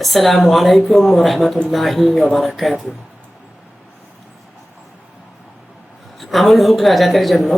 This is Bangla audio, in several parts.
আসসালামু আলাইকুম রহমতুল্লাহি আমল হোক রাজাতের জন্য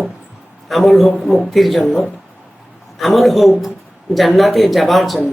আমল হোক মুক্তির জন্য আমল হোক জান্নাতে যাবার জন্য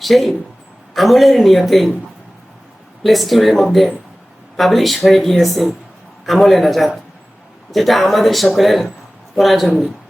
সেই আমলের নিয়তেই প্লে স্টোরের মধ্যে পাবলিশ হয়ে গিয়েছে আমলে নাজাত, যেটা আমাদের সকলের প্রয়োজনীয়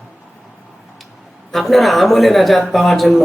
আপনারা আমলে নাজাত পাওয়ার জন্য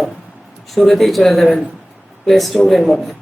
শুরুতেই চলে যাবেন প্লে স্টোরের মধ্যে।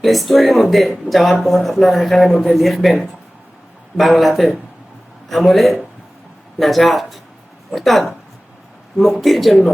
প্লে স্টোরের মধ্যে যাওয়ার পর আপনারা এখানের মধ্যে লিখবেন বাংলাতে আমলে নাজাত। অর্থাৎ মুক্তির জন্য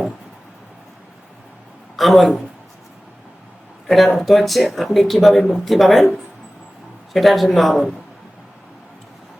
আমল। এটার অর্থ হচ্ছে আপনি কীভাবে মুক্তি পাবেন সেটার জন্য আমল।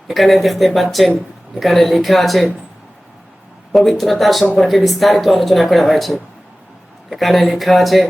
এখানে দেখতে পাচ্ছেন, এখানে লেখা আছে পবিত্রতার সম্পর্কে বিস্তারিত আলোচনা করা হয়েছে। এখানে লেখা আছে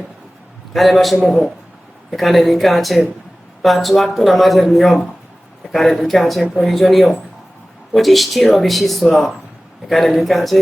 কালেমা সমূহ এখানে লেখা আছে, পাঁচ ওয়াক্ত নামাজের নিয়ম। এখানে লেখা আছে, প্রয়োজনীয় পঁচিশটিরও বেশি সোরা। এখানে লেখা আছে,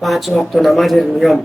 পাঁচ ওয়াক্ত নামাজের নিয়ম।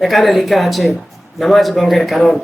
এখানে লেখা আছে, নামাজ ভঙ্গের কারণ।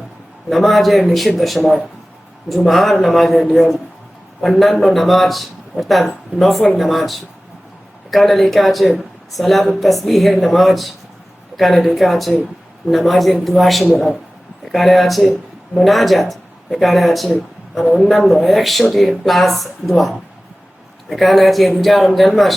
নামাজের নিষিদ্ধ সময়। জুমার নামাজের নিয়ম। অন্যান্য নামাজ, অর্থাৎ নফল নামাজ। এখানে লেখা আছে সালাম তসবিহের নামাজ। এখানে লেখা আছে, নামাজের দোয়া সমূহ। এখানে আছে মোনাজাত। এখানে আছে আর অন্যান্য একশোটির প্লাস দোয়া। এখানে আছে রোজা রমজান মাস।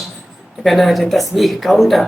এখানে আছে তসবিহ কাউন্টার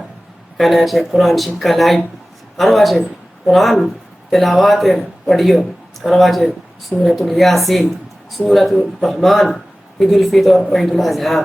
এখানে আছে কোরআন শিক্ষা লাইভ আরও আছে কোরআন তেলাওয়াতের অডিও আরও আছে সুরাতুল ইয়াসিন সুরাতুল রহমান, ঈদুল ফিতর ও ঈদুল আজহা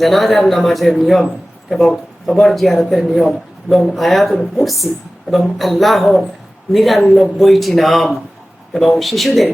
জানাজার নামাজের নিয়ম এবং কবর জিয়ারতের নিয়ম এবং আয়াতুল কুরসি এবং আল্লাহর নিরানব্বইটি নাম এবং শিশুদের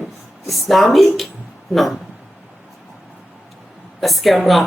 ইসলামিক নাম। আজকে আমরা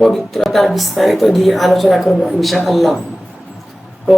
পবিত্রতার বিস্তারিত দিয়ে আলোচনা করব ইনশা আল্লাহ তো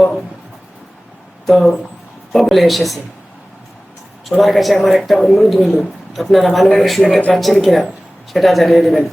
তো বলে এসেছে। সবার কাছে আমার একটা অনুরোধ হইল আপনারা ভালোভাবে শুনতে পাচ্ছেন কিনা সেটা জানিয়ে দেবেন।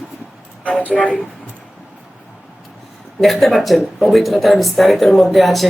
দেখতে পাচ্ছেন পবিত্রতার বিস্তারিতের মধ্যে আছে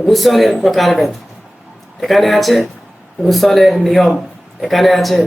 গুসলের প্রকারভেদ এখানে আছে গুসলের নিয়ম এখানে আছে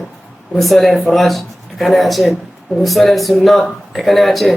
গুসলের ফরজ এখানে আছে গুসলের সুন্নত এখানে আছে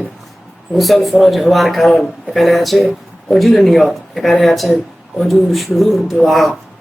গুসল ফরজ হওয়ার কারণ এখানে আছে অজুর নিয়ত এখানে আছে অজুর শুরুর দোয়া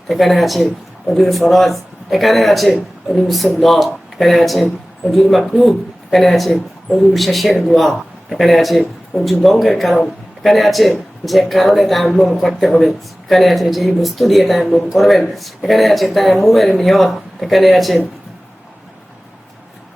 এখানে আছে অজুর ফরজ এখানে আছে অজুর সুন্নত এখানে আছে অজুর মাকরু এখানে আছে অজুর শেষের দোয়া এখানে আছে অজু বঙ্গের কারণ। এখানে আছে যে কারণে তায়াম্মুম করতে হবে। এখানে আছে যে বস্তু দিয়ে তায়াম্মুম করবেন, এখানে আছে তায়াম্মুমের নিয়ত এখানে আছে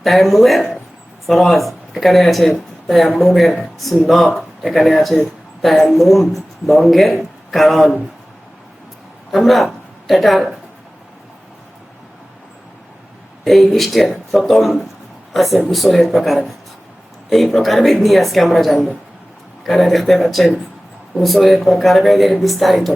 তায়াম্মুমের ফরজ, এখানে আছে তায়াম্মুমের সুন্নত, এখানে আছে তায়াম্মুম বঙ্গের কারণ। আমরা এটার এই লিস্টের প্রথম আছে গুসলের প্রকারভেদ এই প্রকারভেদ নিয়ে আজকে আমরা জানব। এখানে দেখতে পাচ্ছেন? গুসলের প্রকারভেদের বিস্তারিত।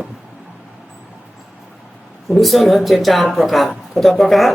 গুসল হচ্ছে চার প্রকার। কত প্রকার?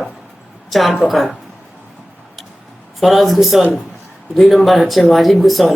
চার প্রকার। ফরজ গুসল, দুই নম্বর হচ্ছে ওয়াজিব গুসল,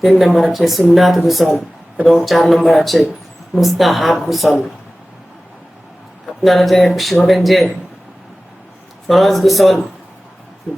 তিন নম্বর হচ্ছে সুন্নাত গুসল এবং চার নম্বর হচ্ছে মুস্তাহাব গুসল। আপনারা জেনে খুশি হবেন যে ফরজ গুসল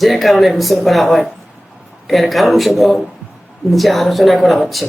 যে কারণে গোসল করা হয় এর কারণ শুধু নিচে আলোচনা করা হচ্ছে।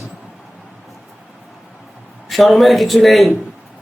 শরমের কিছু নেই।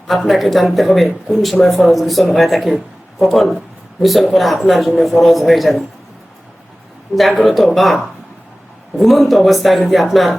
আপনাকে জানতে হবে কোন সময় ফরজ গোসল হয়ে থাকে, কখন গোসল করা আপনার জন্য ফরজ হয়ে যাবে জাগ্রত বা ঘুমন্ত অবস্থায় যদি আপনার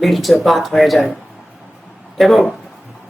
বীর্যপাত হয়ে যায়। এবং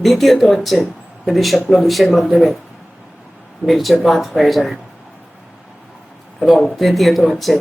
দ্বিতীয়ত হচ্ছে যদি স্বপ্ন বিষের মাধ্যমে বীর্যপাত হয়ে যায়। এবং তৃতীয়ত হচ্ছে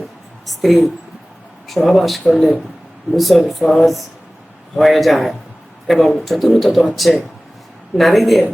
স্ত্রী সহবাস করলে মুসল ফরজ হয়ে যায়। এবং চতুর্থত হচ্ছে, নারীদের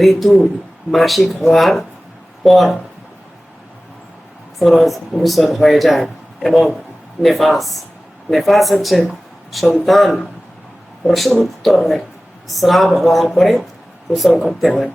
ঋতু মাসিক হওয়ার পর ফরজ মুসল হয়ে যায় এবং নেফাস। নেফাস হচ্ছে সন্তান প্রসবোত্তরে স্রাব হওয়ার পরে গোসল করতে হয়।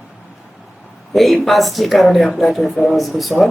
এই পাঁচটি কারণে আপনাকে ফরজ গোসল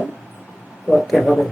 করতে হবে।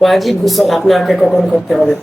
ওয়াজিব গোসল আপনাকে কখন করতে হবে?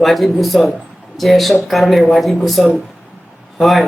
ওয়াজিব গোসল যেসব কারণে ওয়াজিব গোসল হয়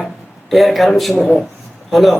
এর কারণ সমূহ হলো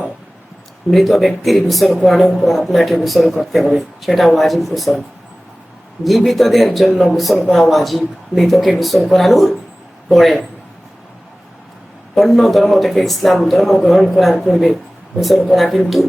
মৃত ব্যক্তির গোসল করানোর পর আপনাকে গোসল করতে হবে, সেটা ওয়াজিব গোসল। জীবিতদের জন্য গোসল করা ওয়াজিব, মৃতকে গোসল করানোর পরে। অন্য ধর্ম থেকে ইসলাম ধর্ম গ্রহণ করার পূর্বে গোসল করা কিন্তু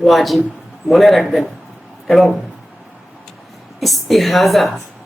ওয়াজিব, মনে রাখবেন। এবং ইস্তিহাজা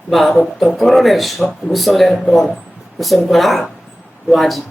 বা রক্তকরণের গোসলের পর গোসল করা ওয়াজিব।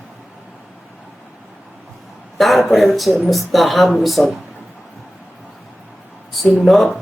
তারপরে হচ্ছে মুস্তাহাব গোসল। সুন্নত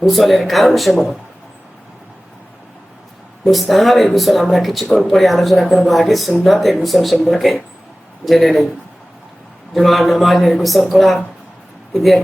গোসলের কারণ সমূহ মুস্তাহাবের গোসল আমরা কিছুক্ষণ পরে আলোচনা করব আগে, সুন্নতের গোসল সম্পর্কে জেনে নেই। জুমার নামাজের গোসল করা, ঈদের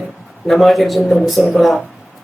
নামাজের জন্য গোসল করা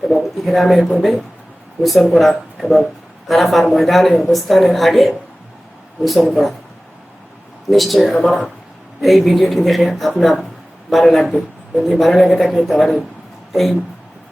এবং ইহরামের পূর্বে গোসল করা এবং আরাফার ময়দানে অবস্থানের আগে গোসল করা। নিশ্চয়ই আমার এই ভিডিওটি দেখে আপনার ভালো লাগবে। যদি ভালো লাগে থাকে তাহলে এই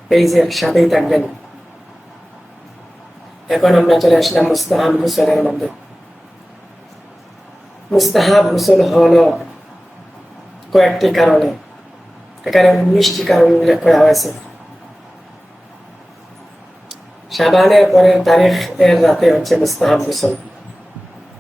পেজের সাথেই থাকবেন। এখন আমরা চলে আসলাম মুস্তাহাব গোসলের মধ্যে। মুস্তাহাব গোসল হলো কয়েকটি কারণে। এখানে উনিশটি কারণ উল্লেখ করা হয়েছে। সাবানের পরের তারিখ এর রাতে হচ্ছে মুস্তাহাব গোসল।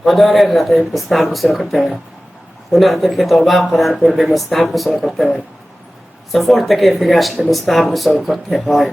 কদরের রাতে মুস্তাহাব গোসল করতে হয়। গুনাহ থেকে তবা করার পূর্বে মুস্তাহাব গোসল করতে হয়। সফর থেকে ফিরে আসলে মুস্তাহাব গোসল করতে হয়।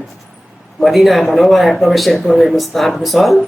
মদিনা মনোবায় প্রবেশের পূর্বে মুস্তাহাব গোসল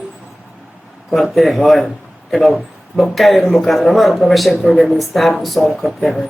করতে হয় এবং মক্কায় মুকাররমার প্রবেশের পূর্বে মুস্তাহাব গোসল করতে হয়।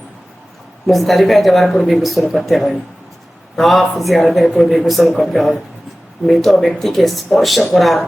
মুজদালিফায় যাওয়ার পূর্বে গোসল করতে হয়। তাওয়াফ জিয়ারতের পূর্বে গোসল করতে হয়। মৃত ব্যক্তিকে স্পর্শ করার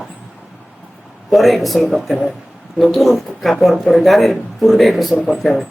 পরে গোসল করতে হয়। নতুন কাপড় পরিধানের পূর্বে গোসল করতে হয়।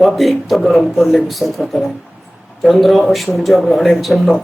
অতিরিক্ত গরম পড়লে গোসল করতে হয়। চন্দ্র ও সূর্য গ্রহণের জন্য,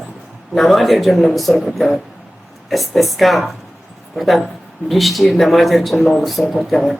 নামাজের জন্য গোসল করতে হয়। অর্থাৎ বৃষ্টির নামাজের জন্য গোসল করতে হয়।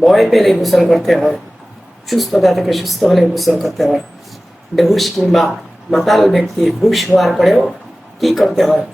ভয় পেলে গোসল করতে হয়। সুস্থতা থেকে সুস্থ হলে গোসল করতে হয়। বেহুশ কিংবা মাতাল ব্যক্তি হুশ হওয়ার পরেও কি করতে হয়?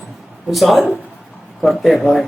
গোসল করতে হয়।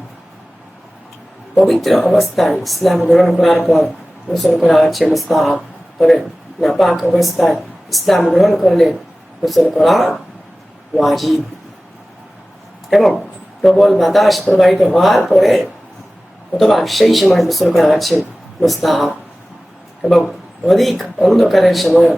পবিত্র অবস্থায় ইসলাম গ্রহণ করার পর গোসল করা হচ্ছে মুস্তাহাব। তবে নাপাক অবস্থায় ইসলাম গ্রহণ করলে গোসল করা ওয়াজিব। এবং প্রবল বাতাস প্রবাহিত হওয়ার পরে অথবা সেই সময় গোসল করা হচ্ছে মুস্তাহাব। এবং অধিক অন্ধকারের সময়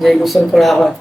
যে গোসল করা হয়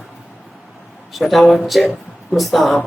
সেটা হচ্ছে মুস্তাহাব।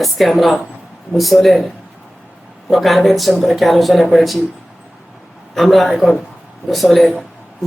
আজকে আমরা গোসলের প্রকারভেদ সম্পর্কে আলোচনা করেছি। আমরা এখন গোসলের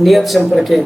নিয়ত সম্পর্কে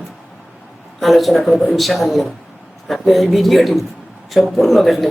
আলোচনা করব ইনশাআল্লাহ। আপনি এই ভিডিওটি সম্পূর্ণ দেখলে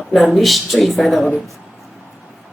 আপনার নিশ্চয়ই ফায়দা হবে।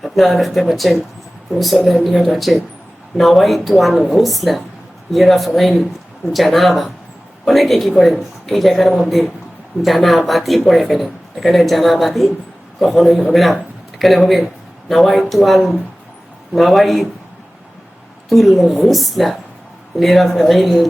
আপনারা দেখতে পাচ্ছেন গোসলের নিয়ত হচ্ছে, নাওয়াইতু আন হুসলা ইয়ারাফাইল জানাবা। অনেকে কি করেন? এই জায়গার মধ্যে জানাবাতি পড়ে ফেলে। এখানে জানাবাতি কখনোই হবে না। এখানে হবে নাওয়াইতু আন নাওয়াইতুল হুসলা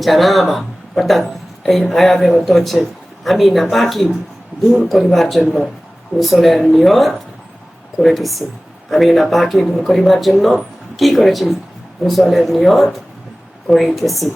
জানাবা অর্থাৎ এই আয়াতের অর্থ হচ্ছে, আমি নাপাকি দূর করিবার জন্য গোসলের নিয়ত করিতেছি। আমি নাপাকি দূর করিবার জন্য কি করেছি? গোসলের নিয়ত করিতেছি।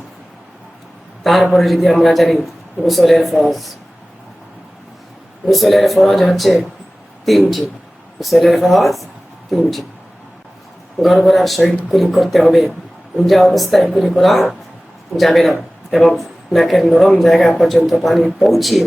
তারপরে যদি আমরা জানি গোসলের ফরজ। গোসলের ফরজ হচ্ছে তিনটি। গোসলের ফরজ তিনটি। গড়গড়ার সহিত কুলি করতে হবে। উঞ্জা অবস্থায় কুলি করা যাবে না এবং নাকের নরম জায়গা পর্যন্ত পানি পৌঁছিয়ে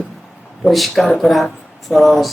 পরিষ্কার করা ফরজ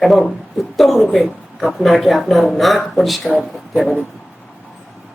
এবং উত্তম রূপে আপনাকে আপনার নাক পরিষ্কার করতে হবে।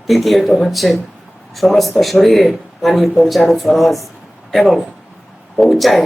তৃতীয়ত হচ্ছে সমস্ত শরীরে পানি পৌঁছানো ফরজ এবং পৌঁছায়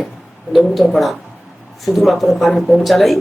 দৌত করা। শুধুমাত্র পানি পৌঁছালেই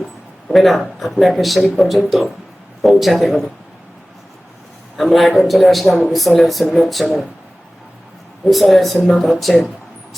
হবে না। আপনাকে সেই পর্যন্ত পৌঁছাতে হবে। আমরা এখন চলে আসলাম গুসলের সুন্নত গুসলের সুন্নত হচ্ছে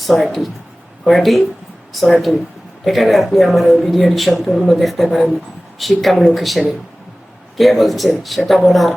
ছয়টি। কয়টি? ছয়টি। এখানে আপনি আমার এই ভিডিওটি সম্পূর্ণ দেখতে পারেন শিক্ষামূলক হিসেবে। কে বলছে সেটা বলার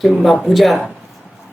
কিংবা বুঝার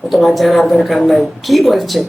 অথবা জানার দরকার নাই। কি বলছে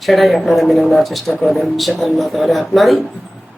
সেটাই আপনারা মেনে নেওয়ার চেষ্টা করবেন। ইনশাআল্লাহ তাহলে আপনারই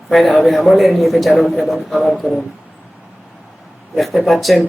ফায়দা হবে আমলের নিয়ে জানুন এবং আমল করুন। দেখতে পাচ্ছেন,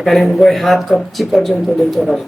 এখানে উভয় হাত কবচি পর্যন্ত দিতে পারে।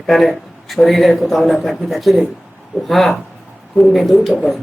এখানে শরীরের কোথাও না পাখি থাকিলে উহা পূর্বে দৌত করে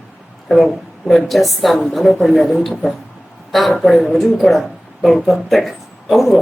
এবং লজ্জাস্থান ভালো করিয়া দৌত করা। তারপরে রজু করা এবং প্রত্যেক অঙ্গ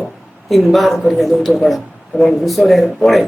তিনবার করিয়া দৌত করা এবং গোসলের পরে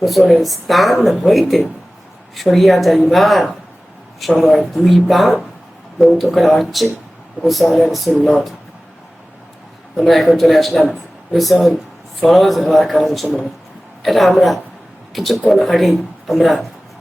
গোসলের স্থান হইতে সরিয়া যাইবার সময় দুই পা দৌত করা হচ্ছে গোসলের সুন্নত। আমরা এখন চলে আসলাম গোসল ফরজ হওয়ার কারণ সমূহ এটা আমরা কিছুক্ষণ আগেই আমরা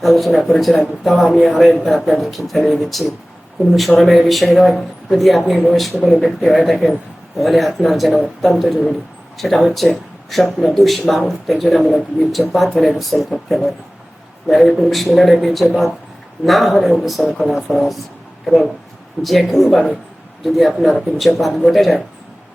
আলোচনা করেছিলাম, তাও আমি আরেকবার আপনাদেরকে জানিয়ে দিচ্ছি। কোন শরমের বিষয় নয়। যদি আপনি বয়স্ক কোনো ব্যক্তি হয়ে থাকেন, তাহলে আপনার যেন অত্যন্ত জরুরি। সেটা হচ্ছে স্বপ্ন, দুষ বা উত্তেজনামূলক বীর্যপাত হলে গোসল করতে হয়। নারী পুরুষ মিলনে বীর্যপাত না হলে গোসল করা ফরজ। এবং যে কোনোভাবে যদি আপনার বীর্যপাত ঘটে যায়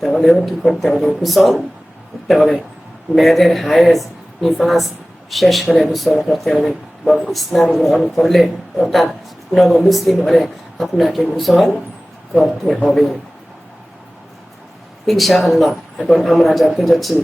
তাহলেও কি করতে হবে? গোসল করতে হবে। মেয়েদের হায়েজ নিফাস শেষ হলে গোসল করতে হবে। এবং ইসলাম গ্রহণ করলে, অর্থাৎ নব মুসলিম হলে আপনাকে গোসল করতে হবে। ইনশা আল্লাহ এখন আমরা জানতে যাচ্ছি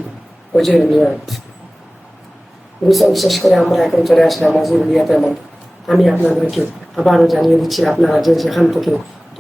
অজুর নিয়ত। গোসল শেষ করে আমরা এখন চলে আসলাম অজুর নিয়তের মধ্যে আমি আপনাদেরকে আবারও জানিয়ে দিচ্ছি, আপনারা যে যেখান থেকে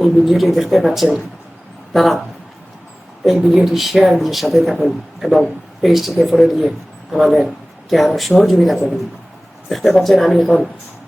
এই ভিডিওটি দেখতে পাচ্ছেন, তারা এই ভিডিওটি শেয়ার দিয়ে সাথে থাকুন এবং পেজটিকে ফলো দিয়ে আমাদেরকে আরও সহযোগিতা করুন। দেখতে পাচ্ছেন, আমি এখন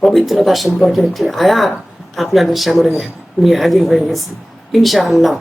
পবিত্রতা সম্পর্কে একটি আয়াত আপনাদের সামনে নিয়ে হাজির হয়ে গেছি। ইনশা আল্লাহ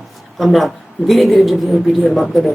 আমরা ধীরে ধীরে যদি এই ভিডিওর মাধ্যমে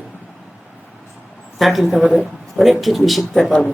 থাকি তাহলে অনেক কিছুই শিখতে পারব।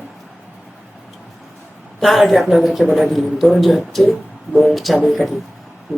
তার আগে আপনাদেরকে বলে দিই, ধৈর্য হচ্ছে বইয়ের চাবি কাঠি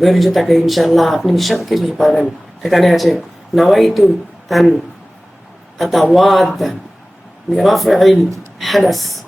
ধৈর্য থাকলে ইনশাল্লাহ আপনি সব কিছুই পারবেন এখানে আছে, নাওয়াইতু আন আতাওয়াদ لرفع الحدث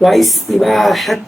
واستباحة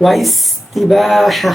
واستباحة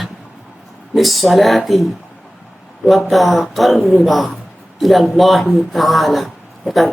للصلاة وتقربا إلى الله تعالى অর্থাৎ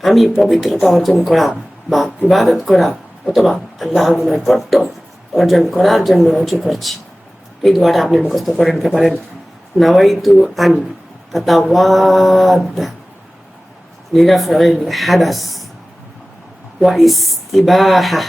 আমি পবিত্রতা অর্জন করা বা ইবাদত করা অথবা আল্লাহর নৈকট্য অর্জন করার জন্য রুজু করছি এই দোয়াটা আপনি মুখস্থ করে নিতে পারেন নাওয়াইতু আন আতাওয়াদা لرفع الحدث واستباحة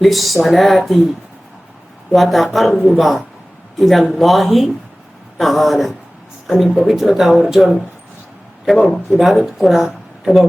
للصلاة وتقرب إلى الله تعالى আমি পবিত্রতা অর্জন এবং ইবাদত করা এবং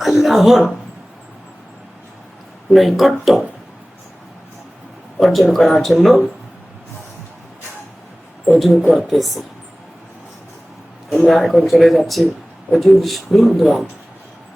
আল্লাহর নৈকট্য অর্জন করার জন্য অজু করতেছি আমরা এখন চলে যাচ্ছি অজুর শুরুর দোয়া।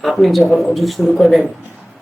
আপনি যখন অজুর শুরু করবেন,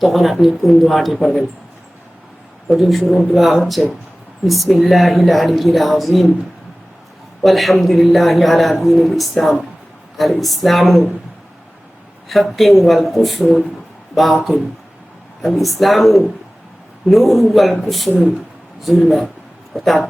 তখন আপনি কোন দোয়াটি করবেন অজুর শুরুর দোয়া হচ্ছে আজিম আলা ইসলাম। আল ইসলাম ওয়াল কুফরু বাতিল। আল ইসলাম নূর ওয়াল জুলমা। অর্থাৎ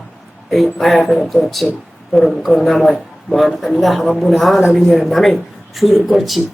এই আয়াতের অর্থ হচ্ছে পরম করুণাময়। আল্লাহ রাব্বুল আলামিনের নামে শুরু করছি।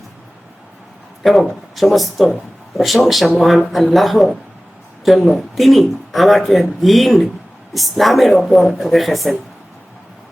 এবং সমস্ত প্রশংসা মহান আল্লাহর জন্য তিনি আমাকে দিন ইসলামের ওপর রেখেছেন।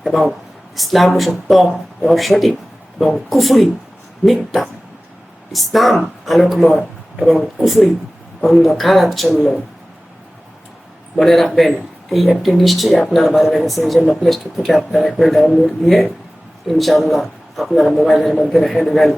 এবং ইসলাম সত্য এবং সঠিক এবং কুফুরি মিথ্যা। ইসলাম আলোকময় এবং কুফুরি অন্ধকারাচ্ছন্ন। মনে রাখবেন, এই একটি নিশ্চয়ই আপনার ভালো লেগেছে, এই জন্য প্লে স্টোর থেকে আপনারা একটু ডাউনলোড দিয়ে ইনশাআল্লাহ আপনার মোবাইলের মধ্যে রেখে দেবেন।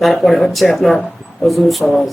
তারপরে হচ্ছে আপনার হজুর ফরজ।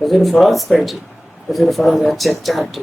হজুর ফরজ কয়টি? হজুর ফরজ হচ্ছে চারটি।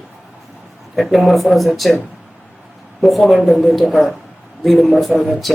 এক নম্বর ফরজ হচ্ছে মুখমণ্ডল দ্বৈত করা দুই নম্বর ফরজ হচ্ছে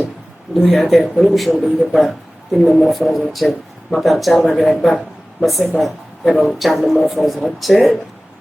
দুই হাতের কলুষ দ্বৈত করা তিন নম্বর ফরজ হচ্ছে মাথার চার ভাগের একবার মাসে করা এবং চার নম্বর ফরজ হচ্ছে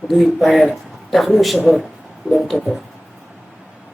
দুই পায়ের টাকনু সহ দ্বৈত করা।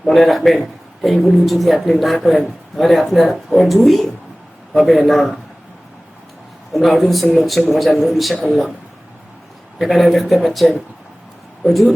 মনে রাখবেন, এইগুলি যদি আপনি না করেন তাহলে আপনার অজুই হবে না। আমরা অজুর সুন্নত এখানে দেখতে পাচ্ছেন অজুর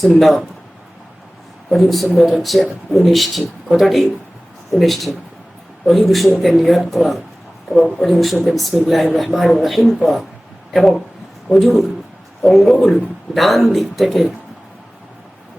সুন্নত। অজুর সুন্নত হচ্ছে কতটি উনিশটি অজুর নিয়ত করা এবং অজুর শুরুতে বিসমিল্লাহ রহমান রাহিম করা এবং অজুর অঙ্গগুলো ডান দিক থেকে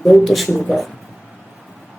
দৌত শুরু করা।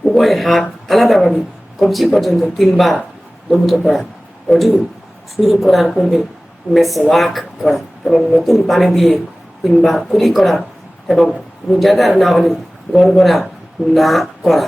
উভয় হাত আলাদাভাবে কবজি পর্যন্ত তিনবার দৌত করা, অজু শুরু করার পূর্বে মেসওয়াক করা এবং নতুন পানি দিয়ে তিনবার কুলি করা এবং রোজাদার না হলে গড়গড়া না করা।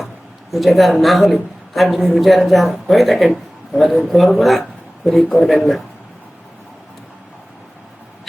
রোজাদার না হলে আর যদি রোজাদার হয়ে থাকেন, তাহলে গড়গড়া করি করবেন না।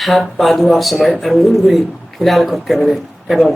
হাত পা ধোয়ার সময় আঙ্গুলগুলি খিলাল করতে হবে এবং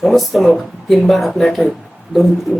সমস্ত মুখ তিনবার আপনাকে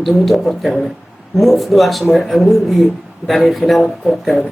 দ্রুত করতে হবে। মুখ ধোয়ার সময় আঙ্গুল দিয়ে দাঁড়িয়ে খিলাল করতে হবে।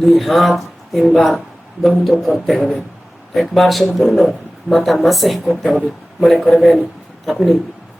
দুই হাত তিনবার দৌত করতে হবে। একবার সম্পূর্ণ মাথা মাসেহ করতে হবে। মনে করবেন, আপনি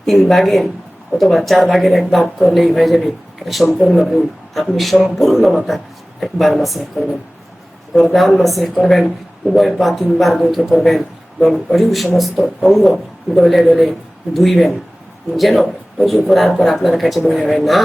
তিন ভাগের অথবা চার ভাগের এক ভাগ করলেই হয়ে যাবে। এটা সম্পূর্ণ ভুল। আপনি সম্পূর্ণ মাথা একবার মাসেহ করবেন। গরদান মাসেহ করবেন, উভয় পা তিনবার দৌত করবেন এবং অজু সমস্ত অঙ্গ ডলে ডলে ধুইবেন। যেন অজু করার পর আপনার কাছে মনে হয়, না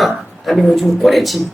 আমি অজু করেছি।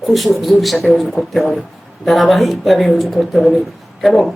খুশু হুজুর সাথে অজু করতে হবে। ধারাবাহিকভাবে অজু করতে হবে। এবং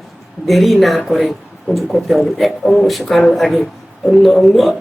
দেরি না করে উঁচু করতে হবে। এক অঙ্গ শুকানোর আগে অন্য অঙ্গ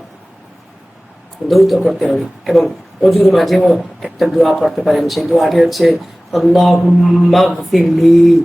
দৌত করতে হবে। এবং অজুর মাঝেও একটা দোয়া পড়তে পারেন। সেই দোয়াটি হচ্ছে, আল্লাহুম্মা গফিরলি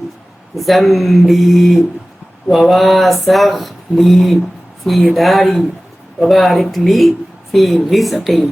জামবি ওয়াওয়াসাখ লি ফি দারি ওয়াবারিক ফি রিজকি।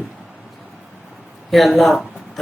হে আল্লাহ,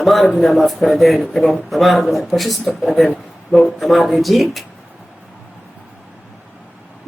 আমার গুনাহ মাফ করে দেন এবং আমার গুনাহ প্রশস্ত করে দেন এবং আমার রিজিক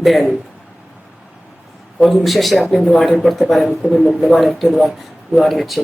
দেন। অজু শেষে আপনি দোয়াটি পড়তে পারেন, খুবই মূল্যবান একটি দোয়া। দোয়াটি হচ্ছে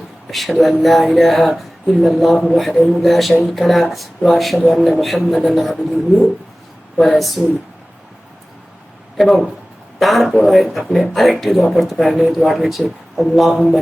আন লা ইলাহা ইল্লাল্লাহু ওয়াহদাহু লা শারীকা লা ওয়া আশহাদু আন্না মুহাম্মাদান আবদুহু ওয়া রাসূলুহু এবং তারপরে আপনি আরেকটি দোয়া করতে পারেন, এই দোয়াটি হচ্ছে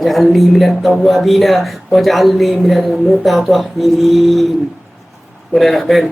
জাআলনি মিনাত তাওয়াবিনা ওয়া জাআলনি মিনাল মুতাতাহহিরিন মনে রাখবেন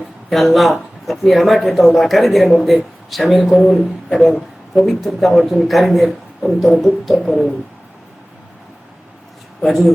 আল্লাহ, আপনি আমাকে তওবাকারীদের মধ্যে শামিল করুন এবং পবিত্রতা অর্জনকারীদের অন্তর্ভুক্ত করুন। অজু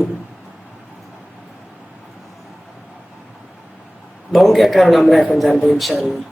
ভঙ্গের কারণ আমরা এখন জানব ইনশাআল্লাহ।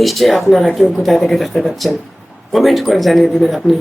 নিশ্চয়ই আপনারা কেউ কোথায় থেকে দেখতে পাচ্ছেন? কমেন্ট করে জানিয়ে দিবেন আপনি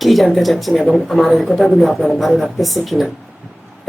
কি জানতে চাচ্ছেন এবং আমার এই কথাগুলো আপনার ভালো লাগতেছে কিনা?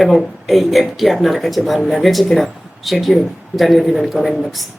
এবং এই অ্যাপটি আপনার কাছে ভালো লাগেছে কিনা, সেটিও জানিয়ে দিবেন কমেন্ট বক্সে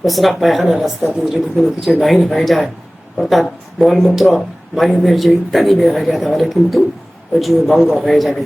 প্রস্রাব পায়খানা রাস্তা দিয়ে যদি কোনো কিছু বাহির হয়ে যায়, অর্থাৎ মলমূত্র বায়ুবের যে ইত্যাদি বের হয়ে যায়, তাহলে কিন্তু অজু ভঙ্গ হয়ে যাবে।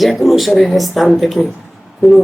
যে কোনো শরীরের স্থান থেকে কোনো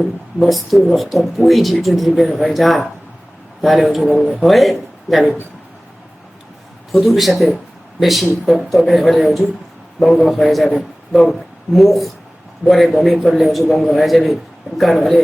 বস্তু রক্ত পুই যদি বের হয়ে যায়, তাহলে অজু ভঙ্গ হয়ে যাবে। থুতুর সাথে বেশি রক্ত বের হলে অজু ভঙ্গ হয়ে যাবে এবং মুখ বরে বমি করলে অজু ভঙ্গ হয়ে যাবে অজ্ঞান হলে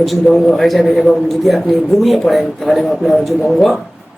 অজু ভঙ্গ হয়ে যাবে এবং যদি আপনি ঘুমিয়ে পড়েন তাহলে আপনার অজু ভঙ্গ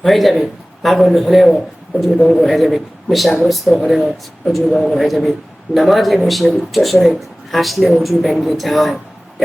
হয়ে যাবে। পাগল হলেও অজু ভঙ্গ হয়ে যাবে, নেশাগ্রস্ত হলেও অজু ভঙ্গ হয়ে যাবে। নামাজে বসে উচ্চস্বরে হাসলে অজু ভেঙে যায়,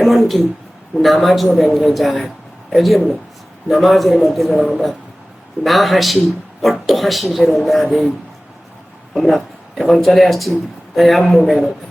এমনকি নামাজও ভেঙে যায়। এই জন্য নামাজের মধ্যে যেন আমরা না হাসি, অট্ট হাসি যেন না দেই। আমরা এখন চলে আসছি তাই আম্মু মেহনতে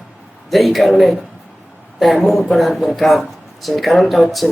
যেই কারণে তাই মুম করার দরকার, সেই কারণটা হচ্ছে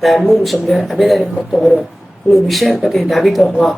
তাই মুম শব্দের আবেদন করতে হলো কোনো বিষয়ের প্রতি দাবিত হওয়া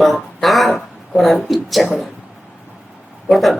বা তার করার ইচ্ছা করা। অর্থাৎ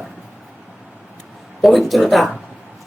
পবিত্রতা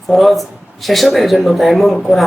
ফরজ সেসবের জন্য তাইমুম করা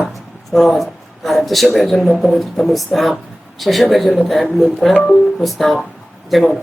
ফরজ, আর যেসবের জন্য পবিত্রতা মুস্তাহাব, সেসবের জন্য তাইমুম করা মুস্তাহাব। যেমন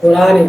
কোরআনে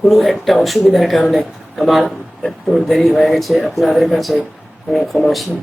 কোনো একটা অসুবিধার কারণে আমার একটু দেরি হয়ে গেছে আপনাদের কাছে আমি ক্ষমাসীন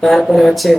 তারপরে হচ্ছে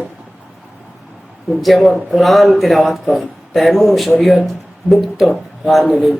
যেমন কোরআন তেলাওয়াত করা তেমন শরীয়ত মুক্ত হওয়ার নিলেন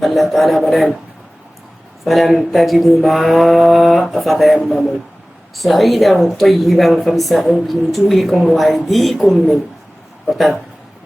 আল্লাহ তাআলা বলেন فلم تجدوا ماء فتيمموا صعيدا طيبا فامسحوا بوجوهكم وأيديكم منه অর্থাৎ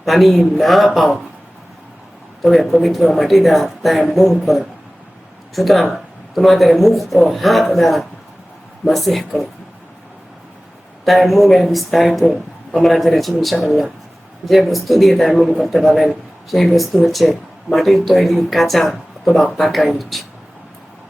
পানি না পাও তবে পবিত্র মাটি দ্বারা মুখ করো। সুতরাং তোমাদের মুখ ও হাত দ্বারা মাসিহ করো। তাই মুমের বিস্তারিত আমরা জেনেছি ইনশাআল্লাহ। যে বস্তু দিয়ে তাই মুম করতে পারবেন, সেই বস্তু হচ্ছে মাটির তৈরি কাঁচা অথবা পাকা ইট।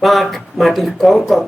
পাক মাটির কঙ্কর,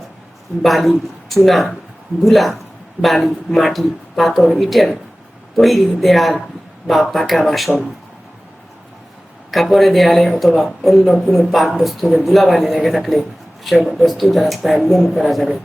বালি, চুনা, গুলা, বালি, মাটি, পাথর, ইটের তৈরি দেয়াল বা পাকা বাসন। কাপড়ে দেয়ালে অথবা অন্য কোনো পাক বস্তুতে ধুলাবালি লেগে থাকলে সব বস্তু দ্বারা তায়াম্মুম করা যাবে।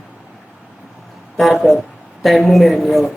তারপর তায়াম্মুমের নিয়ত।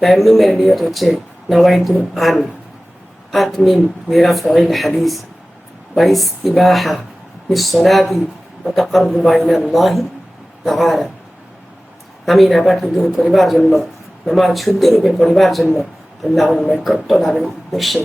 তায়াম্মুমের নিয়ত হচ্ছে নওয়াইতু আন, আতমিন হাদিস ওয়া ইস্তিবাহা তাকাররুবা ইলা আল্লাহ তাআলা। আমি দূর করিবার জন্য, নামাজ শুদ্ধ রূপে পড়িবার জন্য আল্লাহর নৈকট্য লাভের উদ্দেশ্যে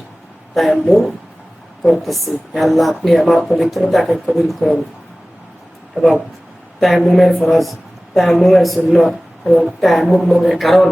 তায়াম্মুম করতেছি। আল্লাহ, আপনি আমার পবিত্রতাকে কবুল করুন। এবং তায়াম্মুমের ফরজ, তায়াম্মুমের সুন্নত এবং তায়াম্মুমের কারণ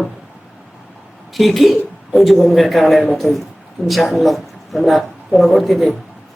ঠিকই অজু ভঙ্গের কারণের মতোই। ইনশাআল্লাহ, আমরা পরবর্তীতে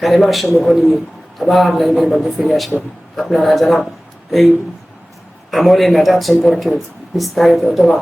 কালেমার সম্মুখ নিয়ে আবার লাইনের মধ্যে ফিরে আসব। আপনারা যারা এই আমলে নাজাত সম্পর্কে বিস্তারিত অথবা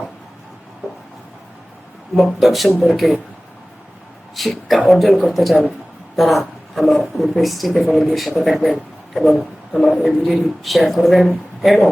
মক্তব সম্পর্কে শিক্ষা অর্জন করতে চান তারা আমার এই পেজটিতে ফলো দিয়ে সাথে থাকবেন এবং আমার এই ভিডিওটি শেয়ার করবেন এবং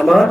আমার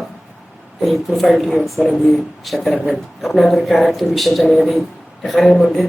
এই প্রোফাইলটিও ফলো দিয়ে সাথে রাখবেন। আপনাদেরকে আর একটি বিষয় জানিয়ে দিই, এখানের মধ্যে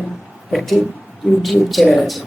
একটি ইউটিউব চ্যানেল আছে।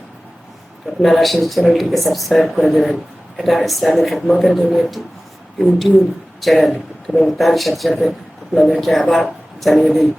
আপনারা সেই চ্যানেলটিকে সাবস্ক্রাইব করে দেবেন। এটা ইসলামের খেদমতের জন্য একটি ইউটিউব চ্যানেল এবং তার সাথে সাথে আপনাদেরকে আবার জানিয়ে দিই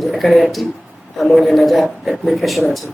যে এখানে একটি আমলে নাজার অ্যাপ্লিকেশন আছে।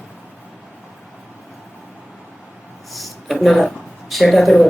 আপনারা সেটাতেও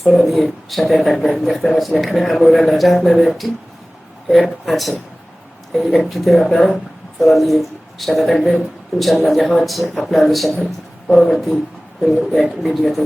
ফলো দিয়ে সাথে থাকবেন। দেখতে পাচ্ছেন এখানে আমলে নাজাত নামে একটি অ্যাপ আছে। এই অ্যাপটিতে আপনারা ফলো দিয়ে সাথে থাকবেন। ইনশাল্লাহ দেখা হচ্ছে আপনাদের সাথে পরবর্তী এক ভিডিওতে।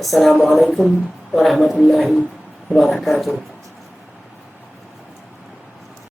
আসসালামু আলাইকুম ওরহমতুল্লাহি বারাকাতুহু।